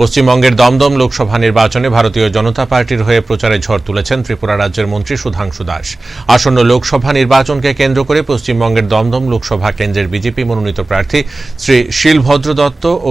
পশ্চিমবঙ্গের দমদম লোকসভা নির্বাচনে ভারতীয় জনতা পার্টির হয়ে প্রচারে ঝড় তুলেছেন ত্রিপুরা রাজ্যের মন্ত্রী সুধাংশু দাস। আসন্ন লোকসভা নির্বাচনকে কেন্দ্র করে পশ্চিমবঙ্গের দমদম লোকসভা কেন্দ্রের বিজেপি মনোনীত প্রার্থী শ্রী শিলভদ্র দত্ত ও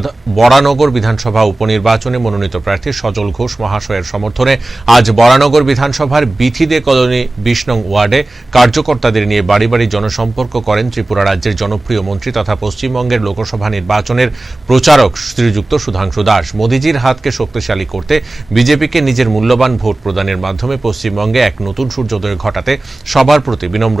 বরানগর বিধানসভা উপনির্বাচনে মনোনীত প্রার্থী সজল ঘোষ মহাশয়ের সমর্থনে আজ বরানগর বিধানসভার বিথিদে কলোনি নং ওয়ার্ডে কার্যকর্তাদের নিয়ে বাড়ি বাড়ি জনসম্পর্ক করেন ত্রিপুরা রাজ্যের জনপ্রিয় মন্ত্রী তথা পশ্চিমবঙ্গের লোকসভা নির্বাচনের প্রচারক শ্রীযুক্ত সুধাংশু দাস। মোদিজির হাতকে শক্তিশালী করতে বিজেপিকে নিজের মূল্যবান ভোট প্রদানের মাধ্যমে পশ্চিমবঙ্গে এক নতুন সূর্যোদয় ঘটাতে সবার প্রতি বিনম্র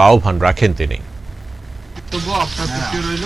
আহ্বান রাখেন তিনি। বক্তব্য আপনার প্রতি রইল।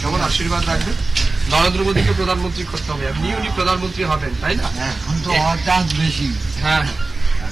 কেমন আশীর্বাদ রাখবেন? নরেন্দ্র মোদীকে প্রধানমন্ত্রী করতে হবে। আপনি উনি প্রধানমন্ত্রী হবেন তাই না? এখন তো চান্স বেশি। হ্যাঁ হ্যাঁ।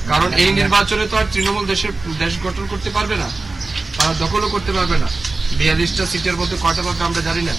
কারণ এই নির্বাচনে তো আর তৃণমূল দেশের দেশ গঠন করতে পারবে না। তারা দখলও করতে পারবে না। বিয়াল্লিশটা সিটের মধ্যে কয়টা পাবে আমরা জানি না।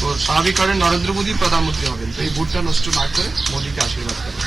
তো স্বাভাবিক কারণে নরেন্দ্র মোদী প্রধানমন্ত্রী হবেন। তো এই ভোটটা নষ্ট না করে মোদীকে আশীর্বাদ করেন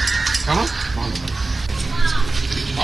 কেমন? ভালো।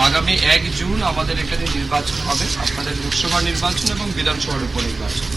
আগামী এক জুন আমাদের এখানে নির্বাচন হবে। আপনাদের লোকসভা নির্বাচন এবং বিধানসভার উপনির্বাচন।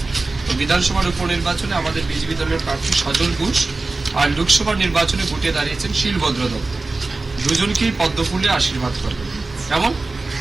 তো বিধানসভার উপনির্বাচনে আমাদের বিজেপি দলের প্রার্থী সজল ঘোষ আর লোকসভা নির্বাচনে ভোটে দাঁড়িয়েছেন শিলভদ্র দত্ত। দুজনকেই পদ্মফুলে আশীর্বাদ করবেন। কেমন?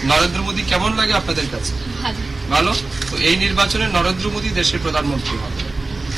নরেন্দ্র মোদী কেমন লাগে আপনাদের কাছে? ভালো। তো এই নির্বাচনে নরেন্দ্র মোদী দেশের প্রধানমন্ত্রী হবে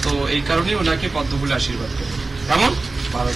তো এই কারণে ওনাকে পদ্মফুলে আশীর্বাদ করবেন কেমন? ভালো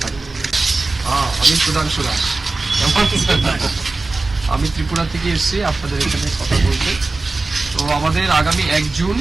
হ্যাঁ আমি সুধাংশু আমি ত্রিপুরা থেকে এসেছি আপনাদের এখানে কথা বলতে। তো আমাদের আগামী এক জুন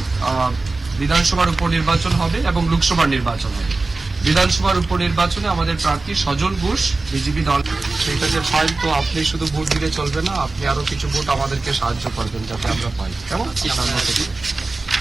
বিধানসভার উপনির্বাচন হবে এবং লোকসভার নির্বাচন হবে। বিধানসভার উপনির্বাচনে আমাদের প্রার্থী সজল ঘোষ বিজেপি দল। ঠিক আছে ফাইল তো আপনি শুধু ভোট দিলে চলবে না আপনি আরও কিছু ভোট আমাদেরকে সাহায্য করবেন যাতে আমরা পাই। কেমন?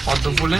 সামনে থেকে পদ্ম ফুলে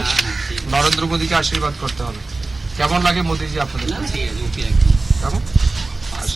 নরেন্দ্র মোদীকে আশীর্বাদ করতে হবে। কেমন লাগে মোদীজি আপনাদের? কেমন?